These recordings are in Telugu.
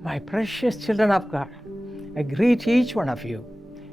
My precious children of God, I greet each one of you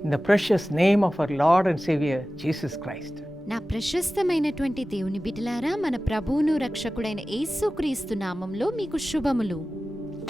in the precious name of our Lord and Savior Jesus Christ. నా ప్రశస్తమైనటువంటి దేవుని బిడ్డలారా మన ప్రభువును రక్షకుడైన యేసుక్రీస్తు నామంలో మీకు శుభములు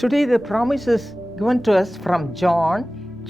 Today, the promise is given to us from John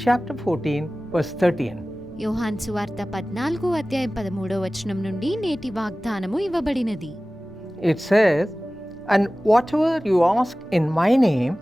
chapter 14, verse 13. యోహాన్ సువార్త పద్నాలుగో అధ్యాయం పదమూడో వచనం నుండి నేటి వాగ్దానము ఇవ్వబడినది It says, And whatever you ask in my name,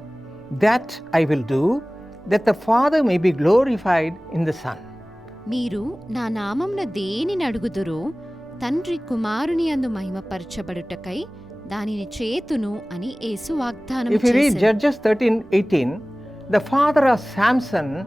that I will do that the father may be glorified in the son మీరు నా నామమున దేనిని అడుగుదురు తండ్రి కుమారుని అందు మహిమపరచబడుటకై దానిని చేతును అని యేసు వాగ్దానం చేసి if you read Judges 13:18 the father of Samson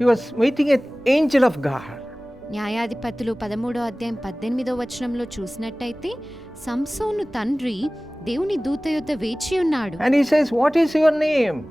he was meeting an angel of God న్యాయాధిపతులు పదమూడో అధ్యాయం పద్దెనిమిదో వచనంలో చూసినట్టయితే సంసోను తండ్రి దేవుని దూత యొద్ద వేచి ఉన్నాడు. And he what is your name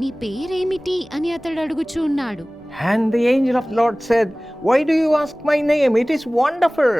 నీ పేరేమిటి అని అతడు అడుగుచూ ఉన్నాడు And the angel of the Lord said, Why do you ask my name? It is wonderful.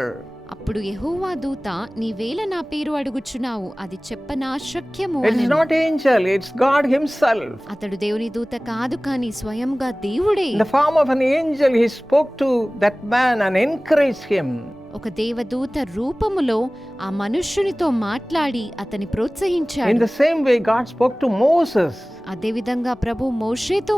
అప్పుడు యెహోవా దూత నీవేళ నా పేరు అడుగుచున్నావు అది చెప్పనాశక్యము It is అనెను. not angel, it's God Himself. అతడు దేవుని దూత కాదు కాని స్వయంగా దేవుడే In the form of an angel, he spoke to that man and encouraged him. ఒక దేవదూత రూపములో ఆ మనుష్యునితో మాట్లాడి అతని ప్రోత్సహించాడు. In the same way God spoke to Moses అదే విధంగా ప్రభు మోషేతో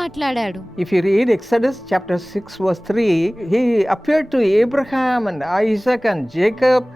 మాట్లాడాడు. If you read Exodus chapter 6 verse 3 he appeared to Abraham and Isaac and Jacob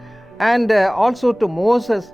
and also to Moses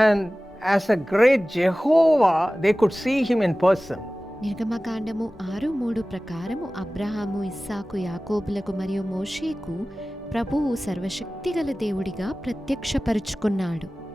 and as a great Jehovah they could see him in person నిర్గమకాండము ఆరు మూడు ప్రకారము అబ్రహాము ఇస్సాకు యాకోబులకు మరియు మోషేకు ప్రభువు సర్వశక్తిగల దేవుడిగా ప్రత్యక్షపరుచుకున్నాడు.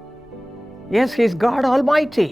Yes, he's God Almighty,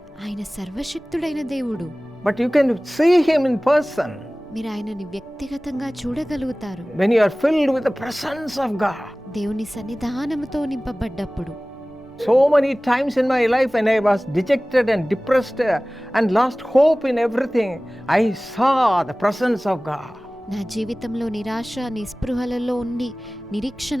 ఆయన సర్వశక్తుడైన దేవుడు. But you can see him in person. మీరు ఆయనని వ్యక్తిగతంగా చూడగలుగుతారు. When you are filled with the presence of God. దేవుని సన్నిధానముతో నింపబడ్డప్పుడు. So many times in my life, when I was dejected and depressed uh, and lost hope in everything, I saw the presence of God. నా జీవితంలో నిరాశ నిస్పృహలలో ఉండి నిరీక్షణ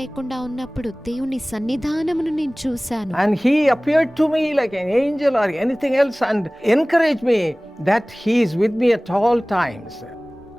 లేకుండా ఉన్నప్పుడు దేవుని సన్నిధానమును నేను చూశాను And he appeared to me like an angel or anything else and encouraged me that he is with me at all times.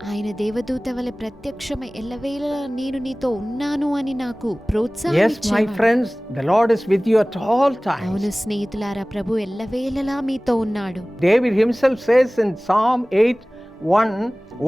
ఆయన దేవదూత వలె ప్రత్యక్షమై ఎల్లవేళ నేను నీతో ఉన్నాను అని నాకు Yes, my ప్రోత్సాహం friends, the Lord is with you at all times. అవును స్నేహితులారా ప్రభు ఎల్లవేళలా మీతో ఉన్నాడు David himself says in Psalm 8 1,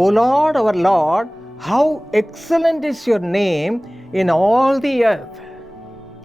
O Lord, our Lord, how excellent is your name in all the earth.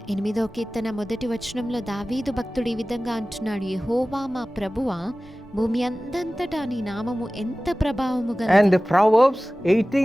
ఎనిమిదో కీర్తన మొదటి వచనంలో దావీదు భక్తుడు ఈ విధంగా అంటున్నాడు యహోవా మా ప్రభువ భూమి అంతంతటా నీ నామము ఎంత ప్రభావముగా and Proverbs 18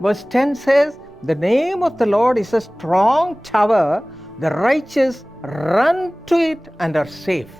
verse 10 the name of the Lord is a strong tower the righteous run to it and are safe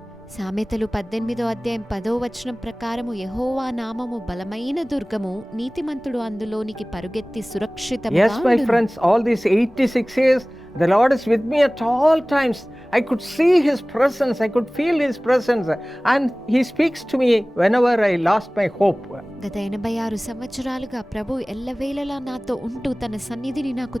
సామెతలు పద్దెనిమిదో అధ్యాయం పదో వచనం ప్రకారము యెహోవా నామము బలమైన దుర్గము నీతిమంతుడు అందులోనికి పరుగెత్తి సురక్షితంగా Yes, my friends, all these 86 years, the Lord is with me at all times. I could see His presence, I could feel His presence, and He speaks to me whenever I lost my hope. గత ఎనభై ఆరు సంవత్సరాలుగా ప్రభు ఎల్లవేళలా నాతో ఉంటూ తన సన్నిధిని నాకు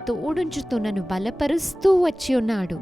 తోడుంచుతూ నన్ను బలపరుస్తూ వచ్చి ఉన్నాడు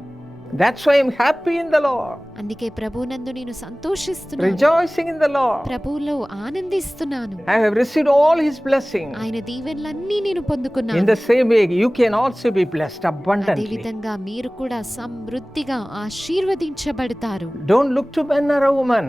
That's why I'm happy in the Lord, అందుకే ప్రభునందు నేను సంతోషిస్తున్నాను rejoicing in the Lord. ప్రభువులో ఆనందిస్తున్నాను I have received all His blessings. ఆయన దీవెనలన్నీ నేను In పొందుకున్నాను the same way, you can also be blessed అదే abundantly. విధంగా మీరు కూడా సమృద్ధిగా ఆశీర్వదించబడతారు Don't look to men or a woman.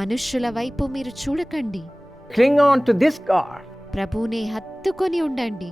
మనుష్యుల వైపు మీరు చూడకండి Cling on to this God. ప్రభువునే హత్తుకొని ఉండండి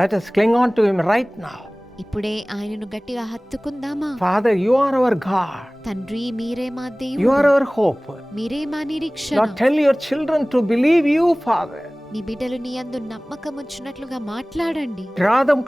Let us cling on to Him right now. ఇప్పుడే ఆయనను గట్టిగా హత్తుకుందామా Father, you are our God. తండ్రి మీరే మా You దేవుడు are our hope. మీరే మా నిరీక్షణ Lord, tell your children to believe you, Father. నీ బిడ్డలు నీ అందు నమ్మకం ఉంచినట్లుగా మాట్లాడండి డ్రా దెం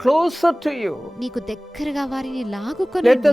టు యు నీకు దగ్గరగా వారిని లాగుకొని let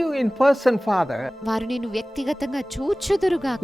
you in person father వారు నిన్ను వ్యక్తిగతంగా చూచుదురు గాక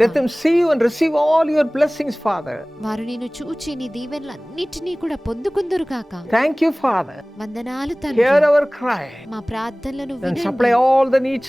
you and receive all your blessings father వారు నిన్ను చూచి నీ దీవెనలన్నిటినీ కూడా పొందుకుందురు గాక థాంక్యూ ఫాదర్ వందనాలు తండ్రి. అవర్ క్రై మా ప్రార్థనలను వినండి.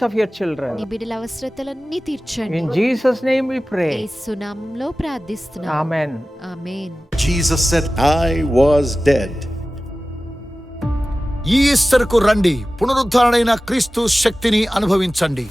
ఆఫ్ యువర్ చిల్డ్రన్ నీ బిడ్డల అవసరతలన్నీ తీర్చండి. జీసస్ నేమ్ వి ప్రే యేసు నామములో Jesus said, I was dead. ఈ ఈస్టర్కు రండి పునరుద్ధరణైన క్రీస్తు శక్తిని అనుభవించండి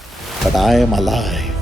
I am alive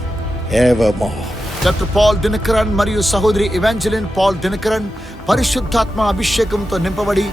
evermore. Doctor Paul Dinakaran మరియు సహోదరి ఇవాంజలిన్ పాల్ దినకరన్ పరిశుద్ధాత్మ అభిషేకంతో నింపబడి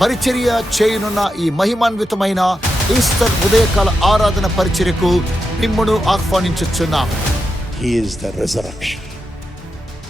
పరిచర్య చేయనున్న ఈ మహిమాన్వితమైన ఈస్టర్ ఉదయకాల ఆరాధన పరిచర్యకు మిమ్మును ఆహ్వానించుచున్నాం He is the resurrection.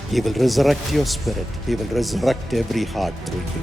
He will resurrect your spirit. He will resurrect every heart through you.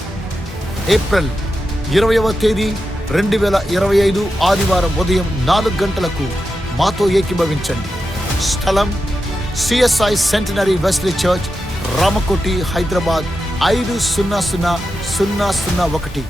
April ఇరవయవ తేదీ రెండు వేల ఇరవై ఐదు ఆదివారం ఉదయం నాలుగు గంటలకు మాతో ఏకీభవించండి స్థలం CSI centenary Wesley church Ramakoti Hyderabad ఐదు సున్నా సున్నా సున్నా సున్నా ఒకటి